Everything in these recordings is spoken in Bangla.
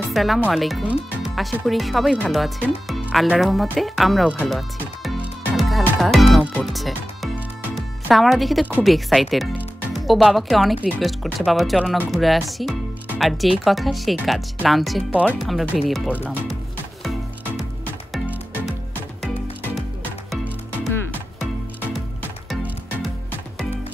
আসসালামু আলাইকুম। আশা করি সবাই ভালো আছেন। আল্লাহ রহমতে আমরাও ভালো আছি। হালকা হালকা। স্নো পড়ছে। সামারা দেখিতে খুবই এক্সাইটেড ও বাবাকে অনেক রিকোয়েস্ট করছে বাবা চলো না ঘুরে আসি। আর যেই কথা সেই কাজ। লাঞ্চের পর আমরা বেরিয়ে পড়লাম।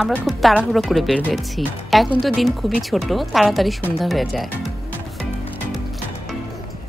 আমরা খুব তাড়াহুড়ো করে বের হয়েছি। এখন তো দিন খুবই ছোট তাড়াতাড়ি সন্ধ্যা হয়ে যায়।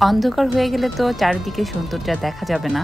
অন্ধকার হয়ে গেলে তো চারিদিকে সৌন্দর্য দেখা যাবে না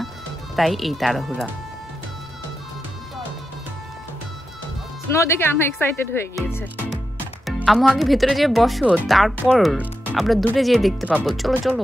তাই এই তাড়াহুড়া। স্নো দেখে আমরা এক্সাইটেড হয়ে গিয়েছে। আমু আগে ভেতরে যেয়ে বসো তারপর আমরা দূরে যেয়ে দেখতে পাবো। চলো চলো।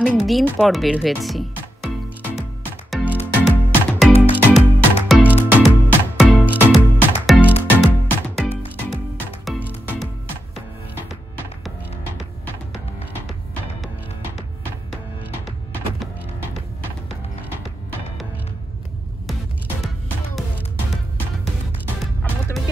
অনেক দিন পর বের হয়েছি।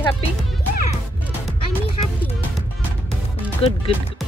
you happy? Yeah, I'm happy. Good, good, good.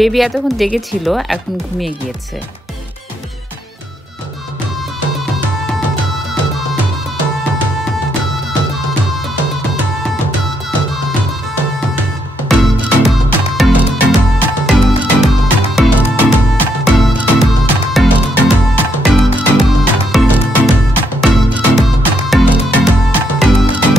Baby এতক্ষণ দেখেছিল এখন ঘুমিয়ে গিয়েছে।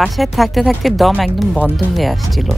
বাসায় থাকতে থাকতে দম একদম বন্ধ হয়ে আসছিল।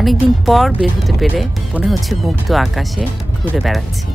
অনেকদিন পর বের হতে পেরে মনে হচ্ছে মুক্ত আকাশে ঘুরে বেড়াচ্ছি।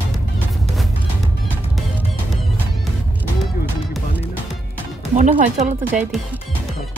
মনে হয় চলো তো যাই দেখি। হ্যাঁ,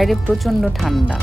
at the ঠান্ডা।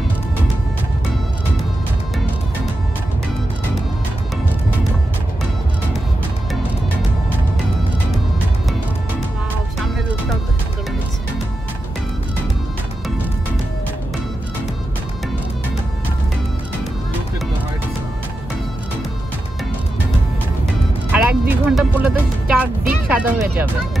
আর এক দুই ঘণ্টা পড়লে তো চারদিক সাদা হয়ে যাবে।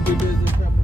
do big business company.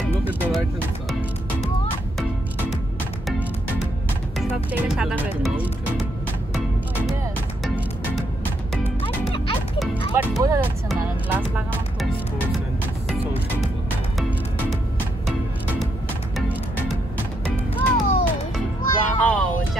I'm going to go the next one. I'm going to go to. But what are the two? Last one.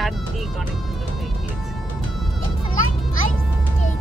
চারদিক অনেক সুন্দর হয়ে গিয়েছে It's like ice skating.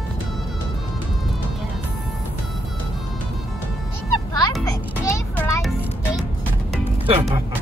It's a perfect day for ice skating.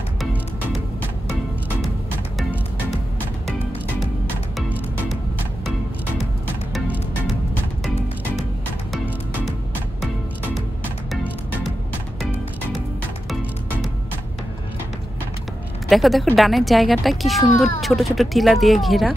দেখো দেখো, ডানের জায়গাটা কি সুন্দর ছোট ছোট টিলা দিয়ে ঘেরা।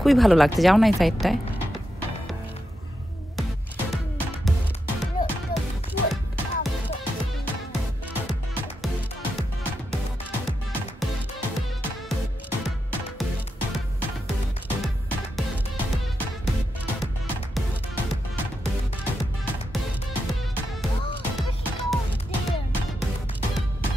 খুবই ভালো লাগছে, যাও না এই সাইডটায়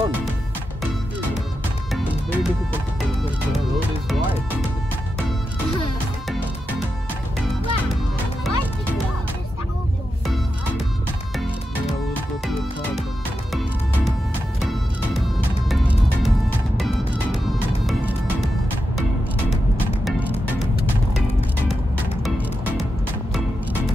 ton. Very difficult.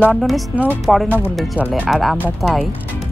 লন্ডনে স্নো পড়ে না বললেই চলে, আর আমরা তাই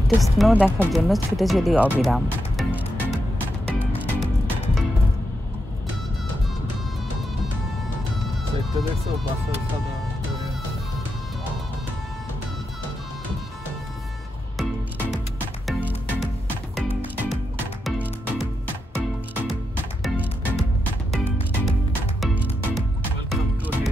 একটু স্নো দেখার জন্য ছুটে চলি অবিরাম।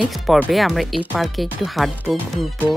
নেক্সট পর্বে আমরা এই পার্কে একটু হাঁটবো, ঘুরবো,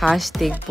হাঁস দেখব।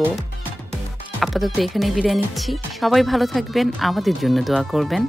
আপাতত এখানে বিদায় নিচ্ছি। সবাই ভালো থাকবেন, আমাদের জন্য দোয়া করবেন।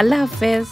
আল্লাহ হাফেজ।